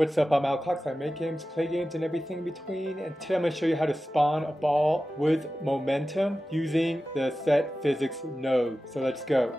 What's up, I'm Alcox. I make games, play games, and everything in between. And today I'm going to show you how to spawn a ball with momentum using the set physics node. So let's go.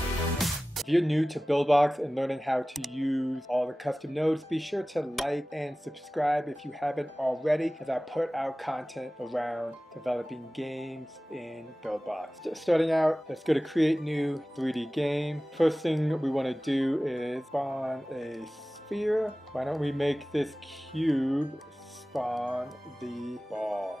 If you're new to BuildBox and learning how to use all the custom nodes, be sure to like and subscribe if you haven't already as I put out content around developing games in BuildBox. Just Starting out, let's go to create new 3D game. First thing we want to do is spawn a sphere. Why don't we make this cube spawn the ball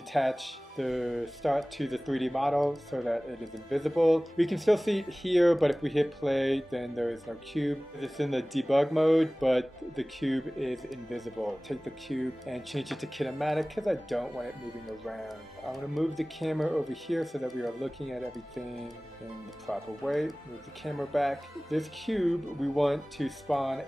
detach the start to the 3D model so that it is invisible. We can still see it here, but if we hit play, then there is no cube. It's in the debug mode, but the cube is invisible. Take the cube and change it to kinematic because I don't want it moving around. I want to move the camera over here so that we are looking at everything in the proper way. Move the camera back. This cube, we want to spawn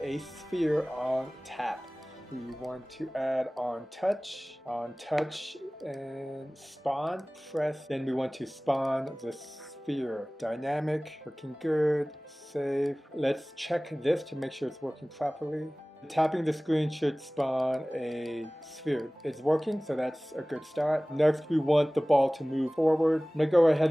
a sphere on tap we want to add on touch, on touch and spawn, press, then we want to spawn the sphere. Dynamic, working good, save. Let's check this to make sure it's working properly. Tapping the screen should spawn a sphere. It's working, so that's a good start. Next, we want the ball to move forward. I'm gonna go ahead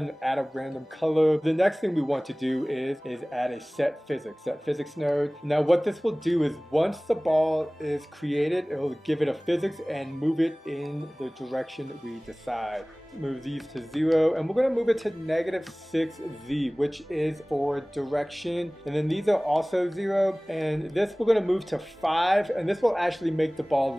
and add a random color. The next thing we want to do is, is add a set physics, set physics node. Now what this will do is once the ball is created, it will give it a physics and move it in the direction we decide move these to zero and we're going to move it to negative 6z which is for direction and then these are also zero and this we're going to move to 5 and this will actually make the ball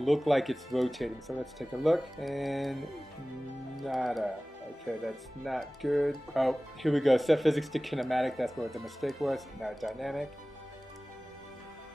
look like it's rotating so let's take a look and nada okay that's not good oh here we go set physics to kinematic that's where the mistake was now dynamic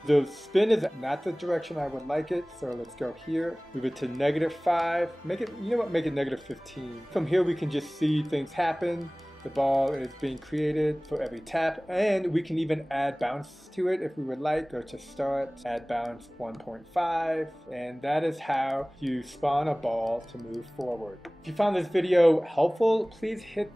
the spin is not the direction I would like it, so let's go here. Move it to negative 5. Make it, you know what, make it negative 15. From here we can just see things happen. The ball is being created for every tap, and we can even add bounce to it if we would like. Go to start, add bounce 1.5, and that is how you spawn a ball to move forward. If you found this video helpful, please hit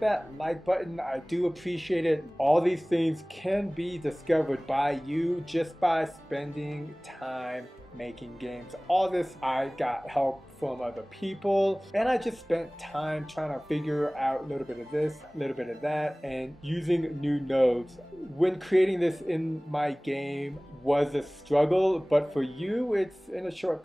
that like button. I do appreciate it. All these things can be discovered by you just by spending time making games. All this I got help from other people and I just spent time trying to figure out a little bit of this, a little bit of that and using new nodes. When creating this in my game was a struggle but for you it's in a short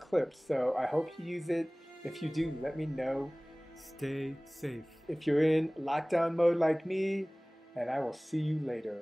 clip so I hope you use it. If you do let me know. Stay safe. If you're in lockdown mode like me and I will see you later.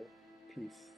Peace.